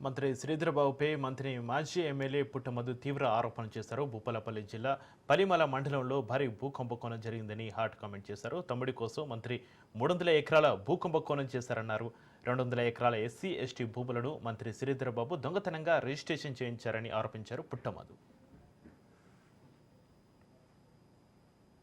మంత్రి శ్రీధరబాబుపై మంత్రి మాజీ ఎమ్మెల్యే పుట్టమధు తీవ్ర ఆరోపణలు చేశారు. భూపాలపల్లి జిల్లా పలిమల మండలంలో భారీ భూకంపకోణం జరిగిందని హాట్ కామెంట్ చేశారు. తమ్ముడి కోసం మంత్రి మూడు వందల ఎకరాల భూకంపకోణం చేశారన్నారు. రెండు వందల ఎకరాల ఎస్సీ ఎస్టీ భూములను మంత్రి శ్రీధరబాబు దొంగతనంగా రిజిస్ట్రేషన్ చేయించారని ఆరోపించారు పుట్టమధు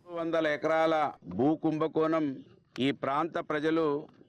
వందల ఎకరాల భూ కుంభకోణం ఈ ప్రాంత ప్రజలు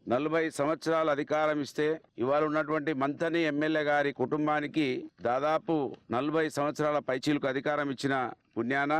నలభై సంవత్సరాల అధికారం ఇస్తే ఇవాళ ఉన్నటువంటి మంతని ఎమ్మెల్యే గారి కుటుంబానికి దాదాపు నలభై సంవత్సరాల పైచీలకు అధికారం ఇచ్చిన పుణ్యాన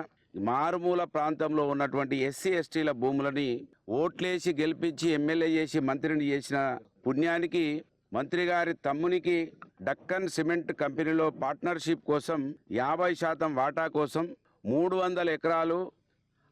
మారుమూల ప్రాంతంలో ఉన్నటువంటి ఎస్సీ ఎస్టీల భూములని ఓట్లేసి గెలిపించి ఎమ్మెల్యే చేసి మంత్రిని చేసిన పుణ్యానికి మంత్రి గారి తమ్మునికి డక్కన్ సిమెంట్ కంపెనీలో పార్ట్నర్షిప్ కోసం యాభై శాతం వాటా కోసం మూడు వందల ఎకరాలు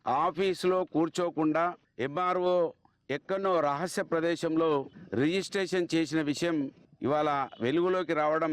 ఆఫీసులో కూర్చోకుండా ఎంఆర్ఓ ఎక్కడో రహస్య ప్రదేశంలో రిజిస్ట్రేషన్ చేసిన విషయం ఇవాళ వెలుగులోకి రావడం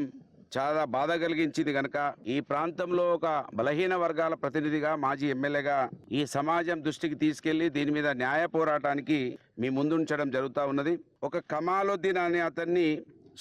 చాలా బాధ కలిగించింది కనుక ఈ ప్రాంతంలో ఒక బలహీన వర్గాల ప్రతినిధిగా మాజీ ఎమ్మెల్యేగా ఈ సమాజం దృష్టికి తీసుకెళ్ళి దీని మీద న్యాయ పోరాటానికి మీ ముందుంచడం జరుగుతూ ఉన్నది. ఒక కమాలుద్దీన్ అనే అతన్ని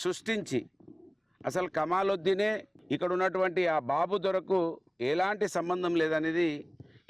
సృష్టించి అసలు కమాలుద్దీనే ఇక్కడ ఉన్నటువంటి ఆ బాబు దొరకు ఎలాంటి సంబంధం లేదనేది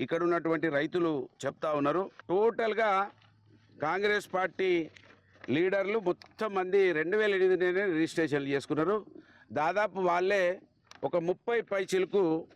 ఇక్కడ ఉన్నటువంటి రైతులు చెప్తా ఉన్నారు. టోటల్గా కాంగ్రెస్ పార్టీ లీడర్లు మొత్తం మంది రెండు వేల ఎనిమిదినే రిజిస్ట్రేషన్లు చేసుకున్నారు. దాదాపు వాళ్ళే ఒక ముప్పై పైచిలకు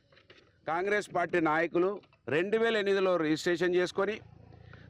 కాంగ్రెస్ పార్టీ నాయకులు రెండు వేల ఎనిమిదిలో రిజిస్ట్రేషన్ చేసుకొని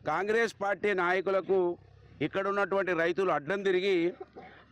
కాంగ్రెస్ పార్టీ నాయకులకు ఇక్కడ ఉన్నటువంటి రైతులు అడ్డం తిరిగి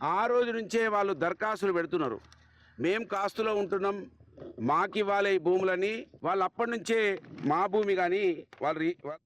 ఆ రోజు నుంచే వాళ్ళు దరఖాస్తులు పెడుతున్నారు. మేము కాస్తులో ఉంటున్నాం మాకు ఇవ్వాలి ఈ భూములని వాళ్ళు అప్పటి నుంచే మా భూమి కానీ వాళ్ళు రి-